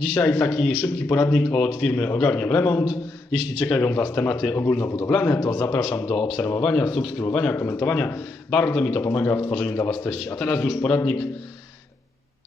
Dzisiaj taki szybki poradnik od firmy Ogarniam Remont. Jeśli ciekawią Was tematy ogólnobudowlane, to zapraszam do obserwowania, subskrybowania, komentowania. Bardzo mi to pomaga w tworzeniu dla Was treści. A teraz już poradnik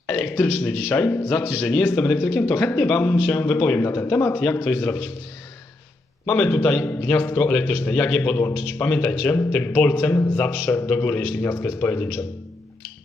elektryczny dzisiaj. Z że nie jestem elektrykiem, to chętnie Wam się wypowiem na ten temat, jak coś zrobić. Mamy tutaj gniazdko elektryczne. Jak je podłączyć? Pamiętajcie, tym bolcem zawsze do góry, jeśli gniazdko jest pojedyncze.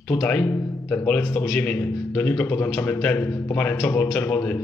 Tutaj ten bolec to uziemienie. Do niego podłączamy ten pomarańczowo-czerwony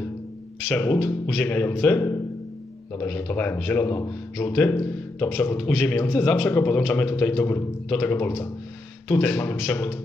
przewód uziemiający. Dobra, żartowałem, zielono-żółty. To przewód uziemiający. Zawsze go podłączamy tutaj do góry, do tego bolca. Tutaj mamy przewód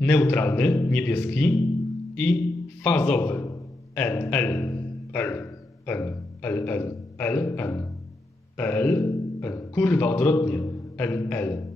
neutralny, niebieski i fazowy. N, L, L, N, L, L, L, N, L, N. Kurwa, odwrotnie. N, L.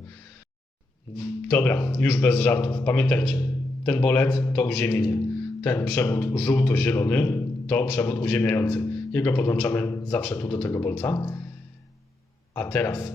Dobra, już bez żartów. Pamiętajcie, ten bolec to uziemienie. Ten przewód żółto-zielony to przewód uziemiający. Jego podłączamy zawsze tu do tego bolca. A teraz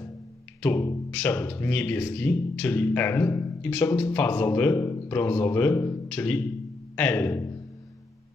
tu przewód niebieski, czyli N i przewód fazowy, brązowy, czyli L.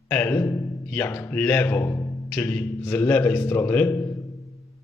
L jak lewo, czyli z lewej strony,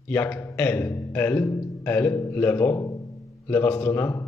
jak L. L, L, lewo, lewa strona,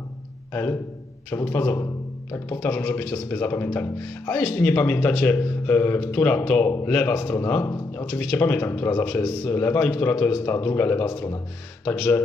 L, przewód fazowy. Tak powtarzam, żebyście sobie zapamiętali. A jeśli nie pamiętacie, e, która to lewa strona, ja oczywiście pamiętam, która zawsze jest lewa i która to jest ta druga lewa strona. Także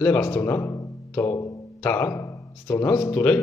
lewa strona to ta strona, z której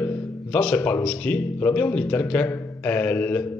wasze paluszki robią literkę L.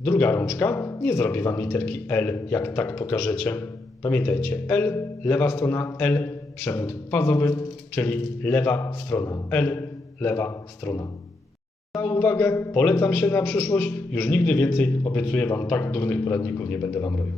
Druga rączka nie zrobi wam literki L, jak tak pokażecie. Pamiętajcie, L, lewa strona, L, przewód fazowy, czyli lewa strona L, lewa strona. Za uwagę, polecam się na przyszłość. Już nigdy więcej, obiecuję Wam, tak durnych poradników nie będę Wam robił.